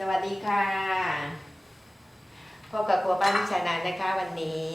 สวัสดีค่ะพบกับครัวป้าพิชานันนะคะวันนี้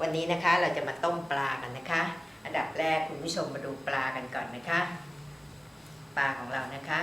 วันนี้นะคะเราจะมาต้มปลากันนะคะ อันดับแรกคุณผู้ชมมาดูปลากันก่อนนะคะ ปลาของเรานะคะ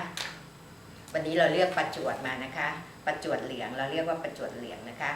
วันนี้เราเลือกปลาจวดมานะคะปลาจวดเหลืองเราเรียกว่าปลาจวดเหลืองนะคะ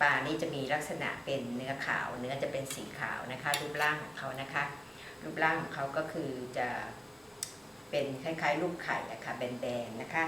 ปลานี้จะมีลักษณะเป็นเนื้อขาว เนื้อจะเป็นสีขาวนะคะ รูปร่างของเขานะคะ รูปร่างของเขาก็คือจะเป็นคล้ายๆ รูปไข่นะคะแบนๆนะคะ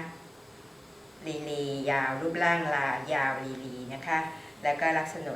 ลีลียาวรูปร่างลายาวลีลีนะคะ แล้วก็ลักษณะ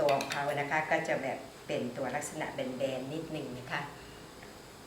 ตัวของเขานะคะก็จะแบบเป็นตัวลักษณะแบนๆนิดหนึ่งนะคะ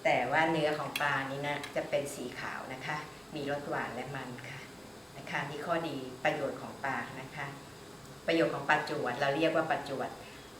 แต่ว่าเนื้อของปลานี้นะจะเป็นสีขาวนะคะ มีรสหวานและมันค่ะนะคะนี่ข้อดีประโยชน์ของปลานะคะ ประโยชน์ของปลาจวดเราเรียกว่าปลาจวด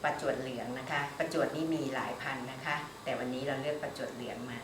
ปลาจวดเหลืองนะคะปลาจวดนี่มีหลายพันนะคะ แต่วันนี้เราเลือกปลาจวดเหลืองมา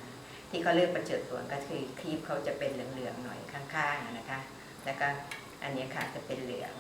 ที่เขาเลือกปลาจวดเหลืองก็คือครีบเขาจะเป็นเหลืองๆหน่อยข้างๆนะคะ แล้วก็อันนี้ค่ะจะเป็นเหลือง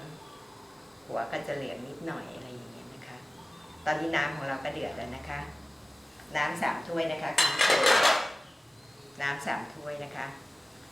หัวก็จะเหลืองนิดหน่อยอะไรอย่างเงี้ยนะคะ ตอนนี้น้ำของเราก็เดือดแล้วนะคะ น้ำสามถ้วยนะคะคุณผู้ชมน้ำสามถ้วยนะคะ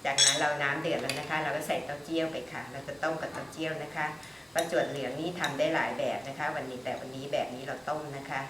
จากนั้นเราน้ำเดือดแล้วนะคะ เราก็ใส่เต้าเจี้ยวไปค่ะ เราจะต้มกับเต้าเจี้ยวนะคะประจวดเหลืองนี่ทำได้หลายแบบนะคะ วันนี้แต่วันนี้แบบนี้เราต้มนะคะ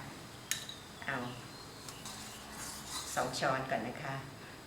เอาสองช้อนก่อนนะคะ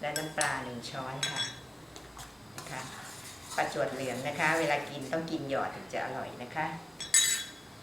และน้ำปลาหนึ่งช้อนค่ะนะคะ ประจวดเหลืองนะคะ เวลากินต้องกินหยอดถึงจะอร่อยนะคะ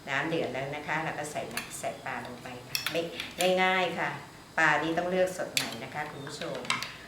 น้ำเดือดแล้วนะคะ เราก็ใส่น้ำใส่ปลาลงไปค่ะไม่ง่ายๆค่ะ ปลานี้ต้องเลือกสดใหม่นะคะคุณผู้ชม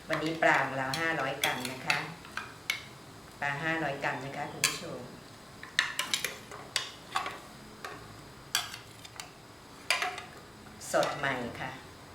วันนี้ปลาของเรา500 กรัมนะคะ ปลา 500 กรัมนะคะคุณผู้ชมสดใหม่ค่ะ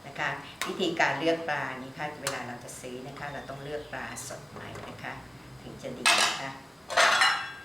นะคะ วิธีการเลือกปลานี้ค่ะเวลาเราจะซื้อนะคะ เราต้องเลือกปลาสดใหม่นะคะ ถึงจะดีนะคะ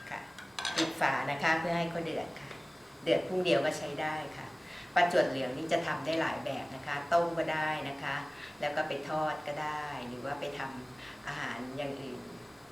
ค่ะปิดฝานะคะเพื่อให้เขาเดือดค่ะ เดือดพุ่งเดียวก็ใช้ได้ค่ะปลาจวดเหลืองนี่จะทำได้หลายแบบนะคะ ต้มก็ได้นะคะ แล้วก็ไปทอดก็ได้ หรือว่าไปทำอาหารอย่างอื่น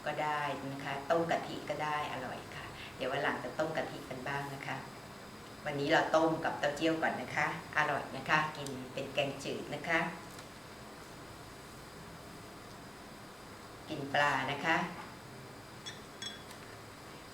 ก็ได้นะคะ ต้มกะทิก็ได้อร่อยค่ะ เดี๋ยววันหลังจะต้มกะทิกันบ้างนะคะ วันนี้เราต้มกับเต้าเจี้ยวก่อนนะคะ อร่อยนะคะ กินเป็นแกงจืดนะคะ กินปลานะคะ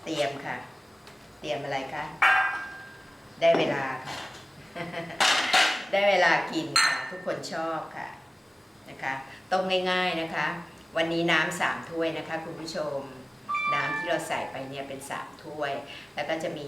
ตรียมค่ะ เตรียมอะไรคะ ได้เวลาค่ะ ได้เวลากินค่ะ ทุกคนชอบค่ะนะคะต้มง่ายๆนะคะ วันนี้น้ำสามถ้วยนะคะ คุณผู้ชม น้ำที่เราใส่ไปเนี่ยเป็นสามถ้วย แล้วก็จะมี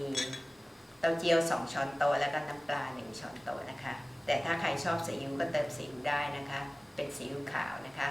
เต้าเจี้ยวสองช้อนโต๊ะแล้วก็น้ำปลาหนึ่งช้อนโต๊ะนะคะ แต่ถ้าใครชอบซีอิ๊วก็เติมซีอิ๊วได้นะคะ เป็นซีอิ๊วขาวนะคะ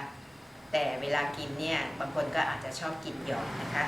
แต่เวลากินเนี่ยบางคนก็อาจจะชอบกินหยอดนะคะ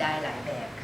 ได้หลายแบบค่ะ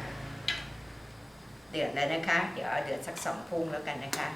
เดือดแล้วนะคะ เดี๋ยวเอาเดือดสักสองพุ่งแล้วกันนะคะ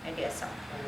ให้เดือดสองพุ่ง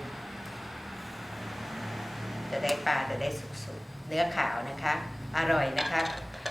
จะได้ปลาจะได้สุกๆ เนื้อขาวนะคะ อร่อยนะคะ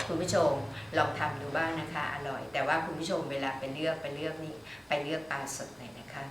คุณผู้ชมลองทำดูบ้างนะคะ อร่อย แต่ว่าคุณผู้ชมเวลาไปเลือกไปเลือกนี่ไปเลือกปลาสดหน่อยนะคะ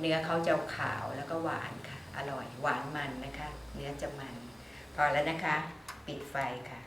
เนื้อเขาจะขาวแล้วก็หวานค่ะ อร่อย หวานมันนะคะ เนื้อจะมัน พอแล้วนะคะ ปิดไฟค่ะ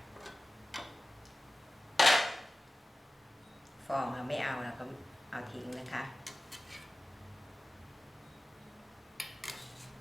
ฟองเราไม่เอาเราก็เอาทิ้งนะคะ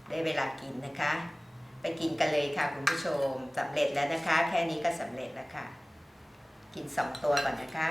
ได้เวลากินนะคะ ไปกินกันเลยค่ะคุณผู้ชมสำเร็จแล้วนะคะ แค่นี้ก็สำเร็จแล้วค่ะ กินสองตัวก่อนนะคะ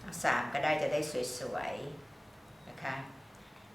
เอาสามก็ได้จะได้สวยๆนะคะ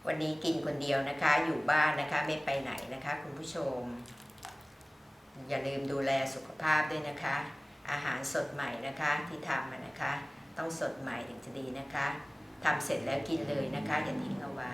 วันนี้กินคนเดียวนะคะ อยู่บ้านนะคะไม่ไปไหนนะคะ คุณผู้ชม อย่าลืมดูแลสุขภาพด้วยนะคะ อาหารสดใหม่นะคะที่ทำอะนะคะ ต้องสดใหม่ถึงจะดีนะคะทำเสร็จแล้วกินเลยนะคะอย่าทิ้งเอาไว้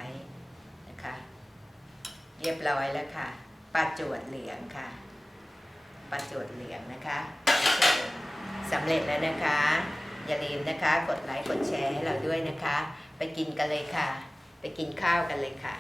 นะคะ เรียบร้อยแล้วค่ะปลาจวดเหลืองค่ะปลาจวดเหลืองนะคะสำเร็จแล้วนะคะ อย่าลืมนะคะ กดไลค์กดแชร์ให้เราด้วยนะคะ ไปกินกันเลยค่ะ ไปกินข้าวกันเลยค่ะ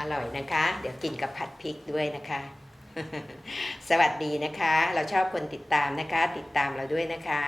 อร่อยนะคะ เดี๋ยวกินกับผัดพริกด้วยนะคะ สวัสดีนะคะ เราชอบคนติดตามนะคะ ติดตามเราด้วยนะคะ